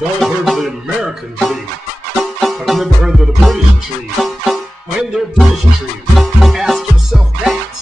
We've all heard of the American but I've never heard of the British dream. When they're British dream, ask yourself that.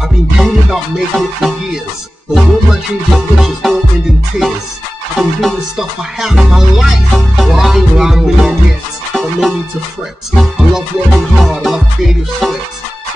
I've been dreaming about making it for years, but all my dreams of riches don't end in tears. I've been doing this stuff for half my life. Well, I ain't a million yet, but no need to fret. I love working hard, I love creative sweat.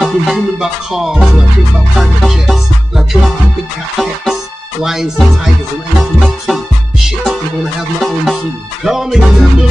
I've been dreaming about cars, and I dream about private jets, and I dream about big cat cats, lions and tigers and elephants too. Shit, I'm gonna have my own zoo. Coming to the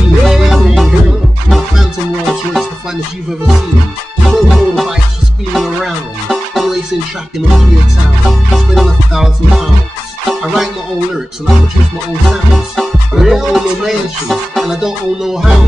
girl. The Phantom Rolls Royce, the finest you've ever seen. Four motorbikes for spinning around. I'm racing track in the clear town. Spending a thousand pounds. I write my own lyrics and I produce my own sounds. I don't own no mansions, and I don't own no hounds.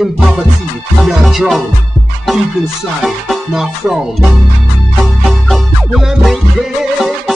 In poverty, are drowned. Deep inside, my throne. Will I make it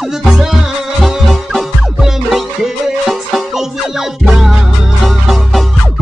to the top? Will I make it, or will I?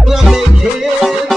Will I make it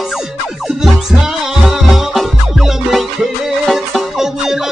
to the top? Will I make it, or will I?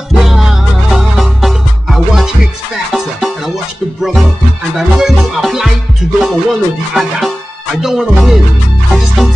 I watch X Factor and I watch Big Brother, and I'm going to apply to go for one or the other. I don't want to win, I just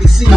to get.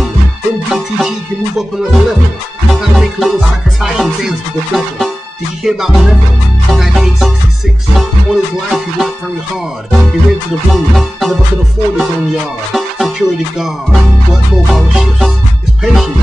Then DTG can move up another level. Gotta make a little sacrifice and dance with the devil. Did you hear about Neville? 1966. All his life he worked very hard. He rented a room, never could afford his own yard. Security guard, worked mobile shifts. His pension,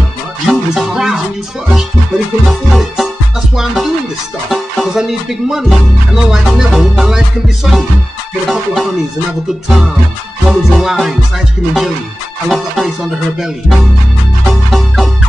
you was the reason you flushed, but he couldn't afford it. That's why I'm doing this stuff, cause I need big money. And unlike Neville, my life can be sunny. Get a couple of honeys and have a good time. Lemons and limes, ice cream and jelly. I love that place under her belly.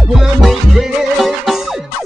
Will I make it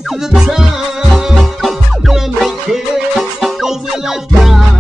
to the top? Will I make it or oh, will I die?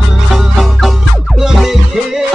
Will I make it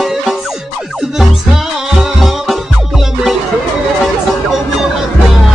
to the top? Will I make it or oh, will I die?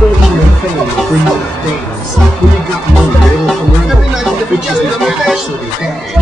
Fortune and fame bring you things. When you got money, they all come around. Every night you bitches the cash, so they dash.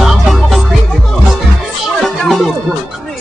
Out for they get stash. We look broke,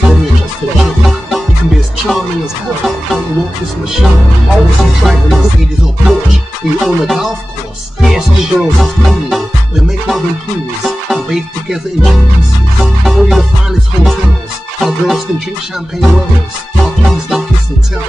a. You can be as charming as hell, you won't kiss machine. Always you driving Mercedes or Porsche. We own a golf course. Or some girls is cool. They make love in pools and bathe together in jacuzzis. Only the finest hotels. Our girls can drink champagne wells. Our don't kiss and tell.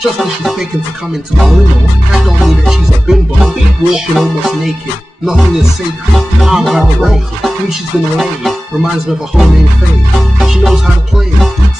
Just because she's begging to come into my limo, that don't mean that she's a bimbo. Walking almost naked, nothing is sacred. I'm her way, who she's gonna lay. Reminds me of a whole named Faye. She knows how to play.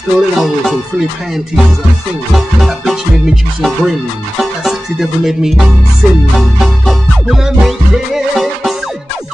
Stilettos and frilly panties is her thing. That bitch made me juice and grin. That sexy devil made me sin. Oh, will I make it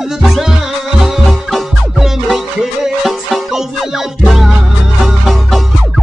to the top? Will I make it or will I die?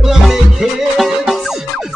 Will I make it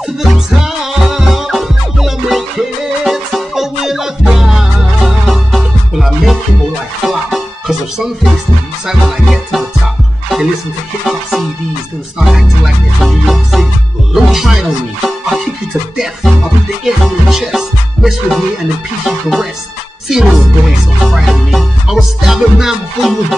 to the top? Will I make it or will I fly? Will I make it or I flop? Cause if some when I get to the top, they listen to hip hop CDs, then start acting like they're from New York City. Don't try it on me, I'll kick you to death. I'll beat the air from your chest. Mess with me and then peace you can rest. See this boy so frightened me. I was stabbing man before you was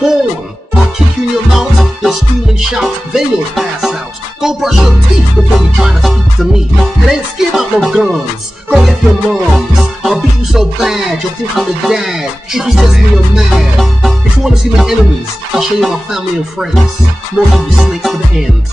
born. I'll kick you in your mouth, you'll scream and shout, then you'll pass out. Go brush your teeth before you try to speak to me. And ain't scared of no guns. Go get your moms. I'll beat you so bad, you'll think I'm the dad. If you test me, you're mad. If you wanna see my enemies, I'll show you my family and friends. Most of you snakes to the end.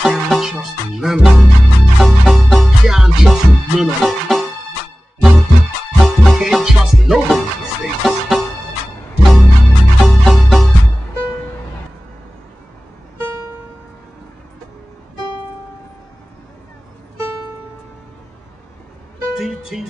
Can't trust none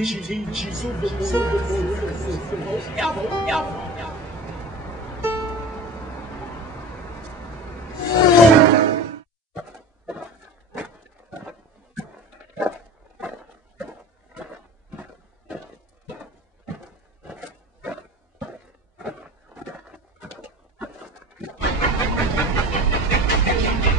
DTG Super Bowl. Ever, ever, ever.